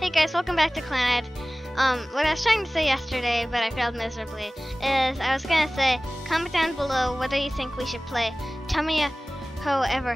Hey guys, welcome back to Clannad. Um, what I was trying to say yesterday, but I failed miserably, is I was gonna say, comment down below whether you think we should play Tomoyo However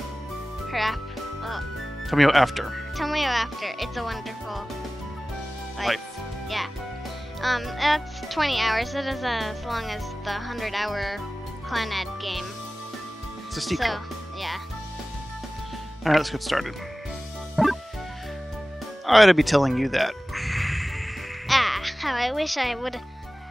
her app. Oh, Tomoyo after Tomoyo After. It's a wonderful life. Yeah. Um, that's 20 hours. It is as long as the 100 hour Clannad game. It's a sequel. So, yeah. All right, let's get started. I ought to be telling you that. Ah, how I wish I would.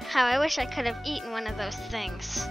How I wish I could have eaten one of those things.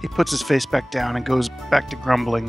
He puts his face back down and goes back to grumbling.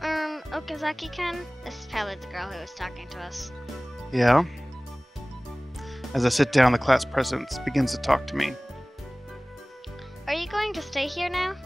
Um, Okazaki-kun? This is probably the girl who was talking to us. Yeah. As I sit down, the class president begins to talk to me. Are you going to stay here now?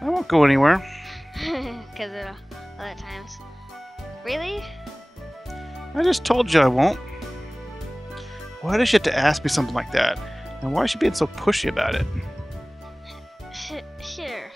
I won't go anywhere. Because of other times. Really? I just told you I won't. Why does she have to ask me something like that? And why is she being so pushy about it? Here.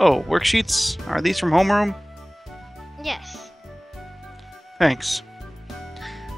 Oh, worksheets? Are these from homeroom? Yes. Thanks.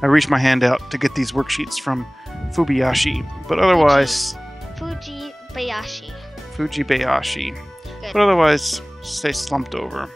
I reached my hand out to get these worksheets from Fubiyashi, but otherwise, Fuji Bayashi. Fujibayashi, Good. but otherwise stay slumped over.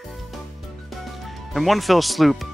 In one fell swoop,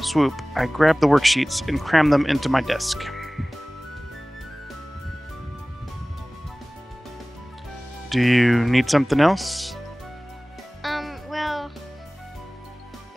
swoop, I grab the worksheets and cram them into my desk. Do you need something else? Um, well.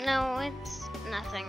No, it's nothing.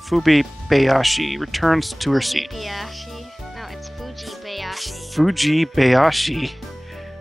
Fubi Bayashi returns to her seat. Bayashi. No, it's Fuji Bayashi. Fuji Bayashi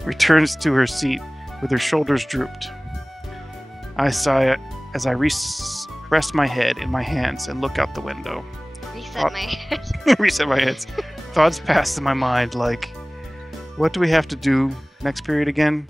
returns to her seat with her shoulders drooped. I sigh it as I res- rest my head in my hands and look out the window. Reset my head. Reset my head. Thoughts pass in my mind like, what do we have to do next period again?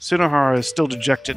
Sunohara is still dejected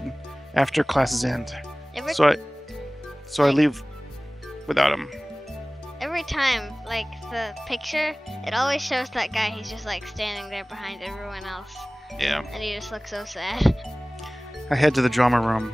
after classes end, Every, so I, so I leave without him. every time, like, the picture, it always shows that guy. He's just, like, standing there behind everyone else. Yeah. And he just looks so sad. I head to the drama room.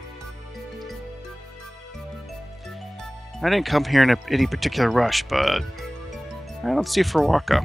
I didn't come here in a, any particular rush, but I don't see Furuwaka.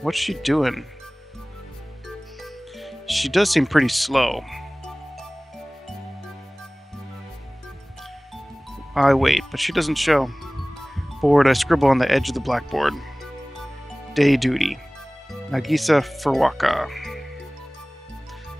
What's she doing? She does seem pretty slow. I wait, but she doesn't show. Bored, I scribble on the edge of the blackboard. Day duty. Nagisa Furuwaka.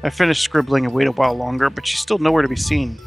I finish scribbling and wait a while longer, but she's still nowhere to be seen.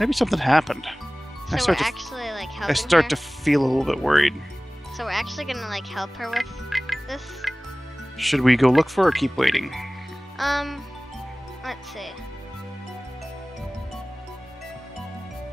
Maybe something happened. So I start to actually, like, helping I start her. to feel a little bit worried. So we're actually gonna, like, help her with this. Should we go look for her or keep waiting? Um, let's see.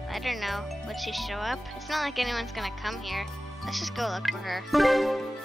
I don't know. Would she show up? It's not like anyone's gonna come here. Let's just go look for her.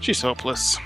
She's hopeless.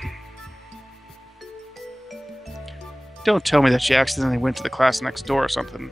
Don't tell me that she accidentally went to the class next door or something.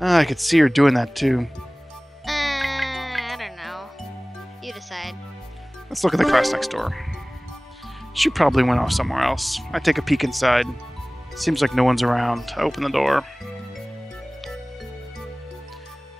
Ah, I could see her doing that too. Uh, I don't know. You decide. Let's look at the class next door. She probably went off somewhere else. I take a peek inside. Seems like no one's around. I open the door.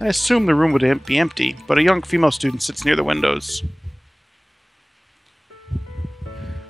I assume the room would be empty, but a young female student sits near the windows.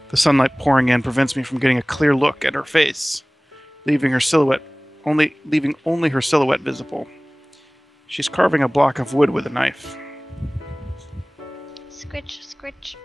The sunlight pouring in prevents me from getting a clear look at her face, leaving her silhouette only leaving only her silhouette visible. She's carving a block of wood with a knife. Scritch, scritch.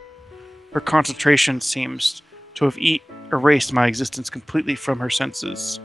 Her concentration seems to have eat, erased my existence completely from her senses.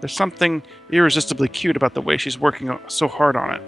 There's something irresistibly cute about the way she's working so hard on it.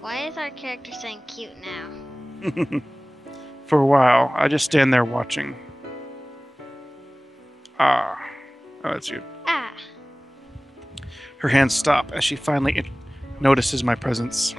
Why is our character saying cute now? For a while, I just stand there watching. Ah. Oh, that's you. Her hands stop as she finally in- notices my presence.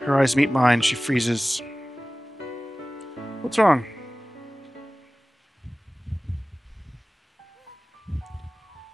Her eyes meet mine. She freezes. What's wrong?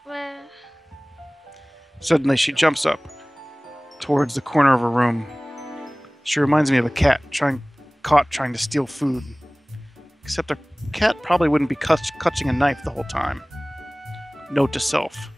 Well, Suddenly, she jumps up towards the corner of her room. She reminds me of a cat trying, caught trying to steal food. Except a cat probably wouldn't be clutch, clutching a knife the whole time. Note to self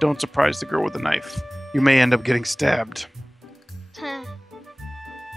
don't surprise the girl with a knife. You may end up getting stabbed.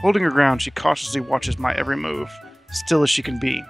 Holding her ground, she cautiously watches my every move, still as she can be.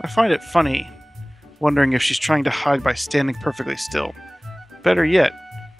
I find it funny, wondering if she's trying to hide by standing perfectly still. Better yet,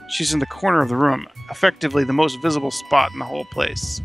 she's in the corner of the room, effectively the most visible spot in the whole place.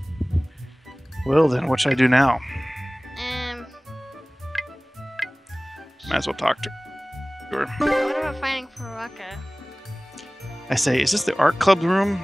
Well, then, what should I do now? Um, Might as well talk to her. what about finding Furuaka? I say, is this the art club room?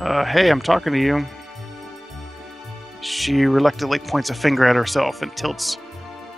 Uh, hey, I'm talking to you. She reluctantly points a finger at herself and tilts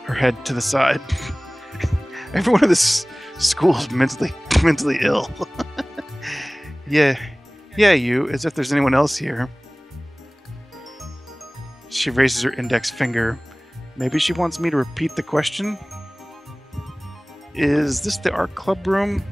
her head to the side. Everyone in this school is mentally mentally ill. yeah, yeah, you. As if there's anyone else here. She raises her index finger. Maybe she wants me to repeat the question. Is this the art club room?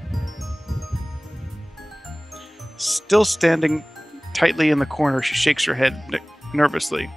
Still standing tightly in the corner, she shakes her head nervously.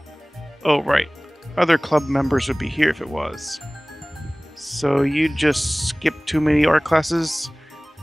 Oh, right. Other club members would be here if it was. So you just skip too many art classes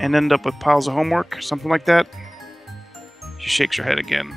and end up with piles of homework? Something like that? She shakes her head again.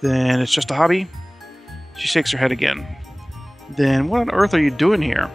Then it's just a hobby? She shakes her head again. Then what on earth are you doing here?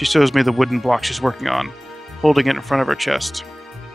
She shows me the wooden block she's working on, holding it in front of her chest.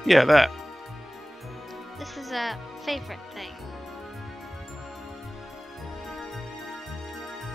Yeah, that. This is a favorite thing.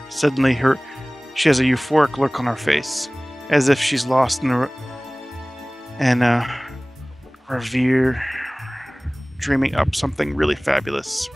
Suddenly, her she has a euphoric look on her face, as if she's lost in a and uh, revere, dreaming up something really fabulous.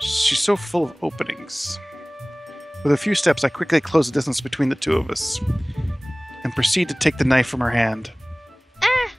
She's so full of openings. With a few steps, I quickly close the distance between the two of us, and proceed to take the knife from her hand. Ah!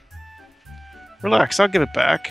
Relax, I'll give it back.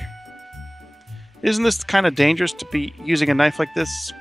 Isn't this kind of dangerous to be using a knife like this?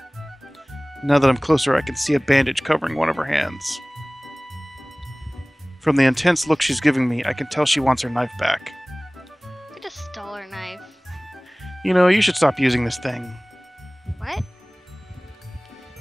Now that I'm closer, I can see a bandage covering one of her hands. From the intense look she's giving me, I can tell she wants her knife back. We just stole her knife. You know, you should stop using this thing. What?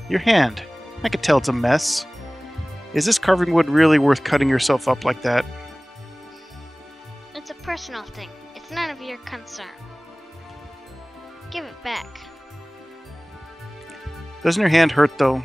Your hand. I could tell it's a mess. Is this carving wood really worth cutting yourself up like that? It's a personal thing. It's none of your concern. Give it back. Doesn't your hand hurt, though?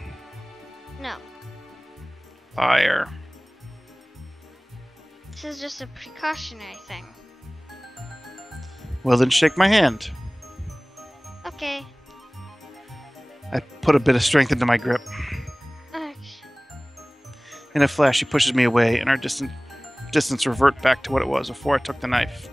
No. Liar. This is just a precautionary thing. Well, then shake my hand. Okay. I put a bit of strength into my grip. In a flash, she pushes me away, and our distant distance revert back to what it was before I took the knife.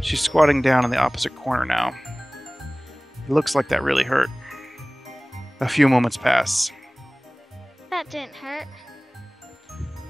She's squatting down in the opposite corner now. It looks like that really hurt. A few moments pass. That didn't hurt.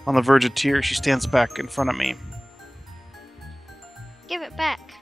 On the verge of tears, she stands back in front of me. Give it back.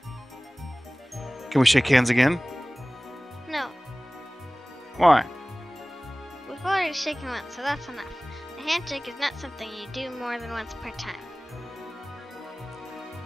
Can we shake hands again? No. Why? We've already shaken once, so that's enough. Handshake is not something you do more than once per time.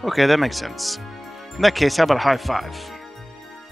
Okay, that makes sense. In that case, how about a high five?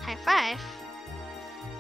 High five?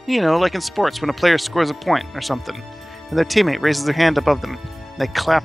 You know, like in sports when a player scores a point or something, and their teammate raises their hand above them, and they clap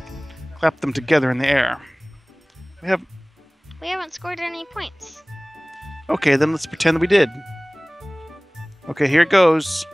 clap them together in the air. We have We haven't scored any points. Okay, then let's pretend we did. Okay, here it goes.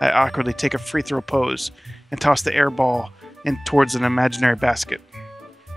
I awkwardly take a free throw pose and toss the air ball in towards an imaginary basket.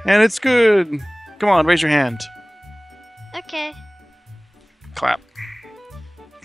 And it's good. Come on, raise your hand. Okay. Clap.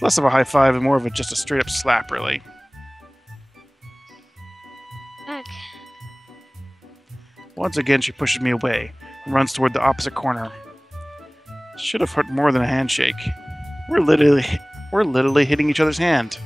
Less of a high five and more of a just a straight up slap, really. Okay. Once again, she pushes me away and runs toward the opposite corner. Should have hurt more than a handshake. We're literally, we're literally hitting each other's hand.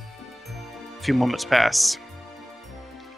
A few moments pass.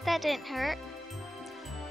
That didn't hurt.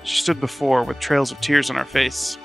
She stood before with trails of tears on her face.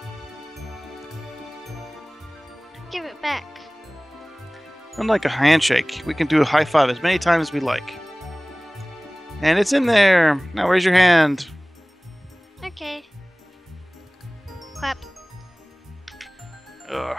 Give it back. Unlike a handshake, we can do a high five as many times as we like. And it's in there. Now raise your hand. Okay. Clap. Ugh.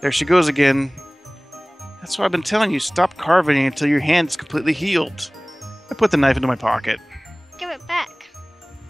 There she goes again. That's why I've been telling you, stop carving until your hand's completely healed. I put the knife into my pocket. Give it back.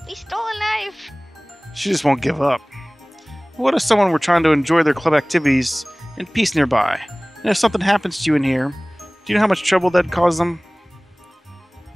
We stole a knife. She just won't give up. What if someone were trying to enjoy their club activities in peace nearby? And if something happens to you in here, do you know how much trouble that'd cause them?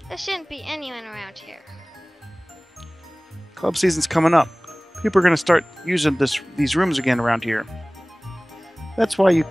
There shouldn't be anyone around here. Club season's coming up. People are going to start using this these rooms again around here. That's why you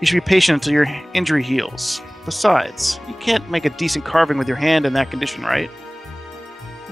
you should be patient until your injury heals. Besides, you can't make a decent carving with your hand in that condition, right?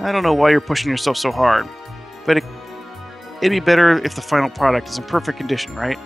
I don't know why you're pushing yourself so hard, but it, it'd be better if the final product is in perfect condition, right?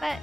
But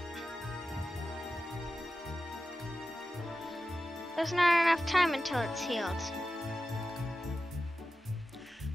there's not enough time until it's healed.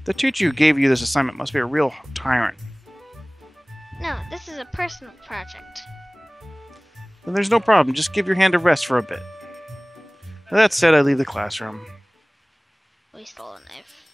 The teacher who gave you this assignment must be a real tyrant. No, this is a personal project. Then there's no problem. Just give your hand a rest for a bit. With that said, I leave the classroom. We stole a knife.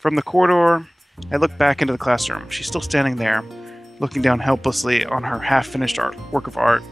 From the corridor, I look back into the classroom. She's still standing there, looking down helplessly on her half-finished work of art.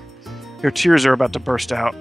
Her tears are about to burst out.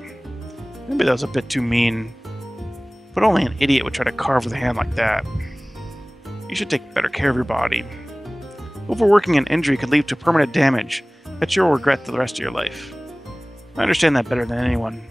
Maybe that was a bit too mean, but only an idiot would try to carve with a hand like that. You should take better care of your body. Overworking an injury could lead to permanent damage that you'll regret the rest of your life. I understand that better than anyone.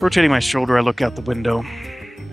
Rotating my shoulder, I look out the window.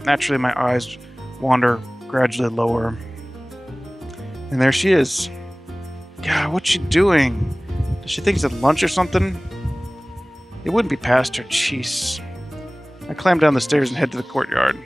Naturally, my eyes wander gradually lower. And there she is. God, what's she doing? Does she think it's at lunch or something? It wouldn't be past her, jeez. I climb down the stairs and head to the courtyard.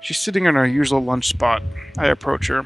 She's sitting in her usual lunch spot. I approach her.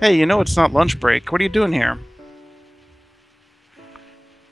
Hey, you know it's not lunch break. What are you doing here?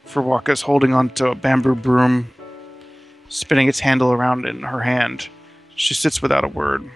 Furuwaka's holding onto a bamboo broom, spinning its handle around in her hand. She sits without a word.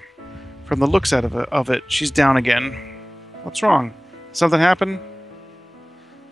From the looks out of it, of it, she's down again. What's wrong? Something happened?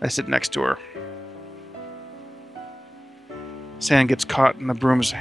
I sit next to her. Sand gets caught in the broom's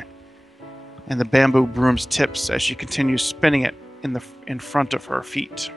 and the bamboo broom's tips as she continues spinning it in the in front of her feet.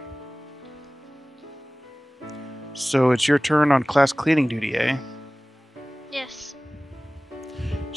So it's your turn on class cleaning duty, eh?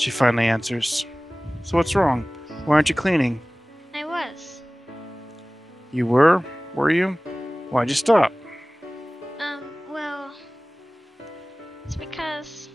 She finally answers. So what's wrong? Why aren't you cleaning? I was. You were? Were you? Why'd you stop? Um, well. It's because.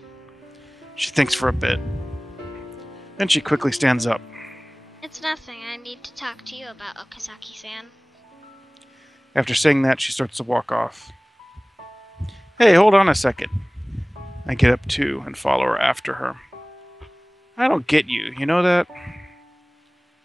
She thinks for a bit. Then she quickly stands up. It's nothing. I need to talk to you about Okazaki san. After saying that, she starts to walk off. Hey, hold on a second. I get up too and follow her after her. I don't get you, you know that?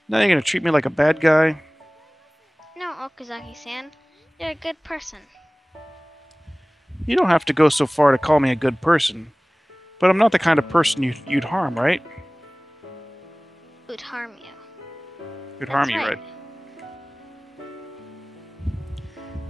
Now you're gonna treat me like a bad guy? No, Okazaki san. You're a good person. You don't have to go so far to call me a good person. But I'm not the kind of person you, you'd harm, right? Would harm you. You'd harm That's you, right. right?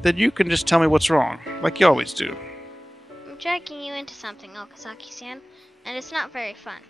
Then you can just tell me what's wrong, like you always do. I'm dragging you into something, Okazaki san, and it's not very fun.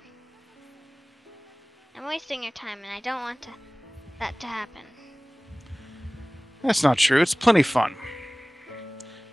I'm wasting your time, and I don't want to, that to happen. That's not true. It's plenty fun.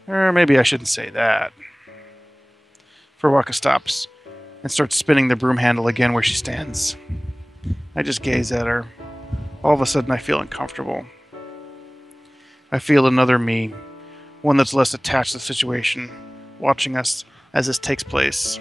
Or maybe I shouldn't say that. Furuwaka stops and starts spinning the broom handle again where she stands. I just gaze at her. All of a sudden, I feel uncomfortable. I feel another me, one that's less attached to the situation, watching us as this takes place.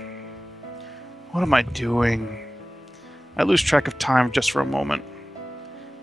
What am I doing? I lose track of time just for a moment.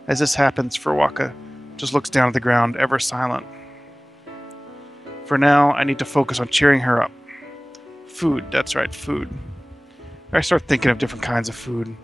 As this happens, Furuwaka just looks down at the ground, ever silent. For now, I need to focus on cheering her up. Food, that's right, food. I start thinking of different kinds of food.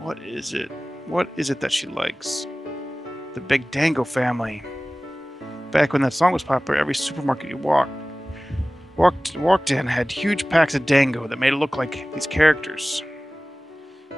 What is it? What is it that she likes? The Big Dango family. Back when that song was popular, every supermarket you walked walked walked in had huge packs of dango that made it look like these characters.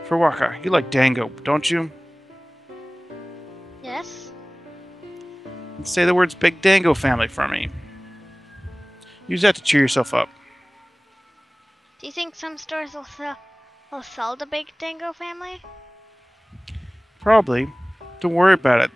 Furuwaka, you like dango, don't you? Yes? Say the words Big Dango family for me. Use that to cheer yourself up. Do you think some stores will sell, will sell the Big Dango family? Probably. Don't worry about it.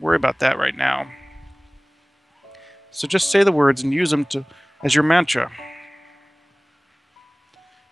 Worry about that right now. So just say the words and use them to as your mantra.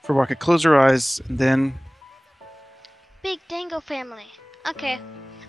Furuwaka, close her eyes, and then Dango family. Okay.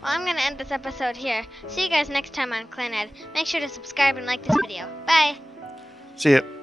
Well, I'm gonna end this episode here. See you guys next time on Clannad. Make sure to subscribe and like this video. Bye. see it.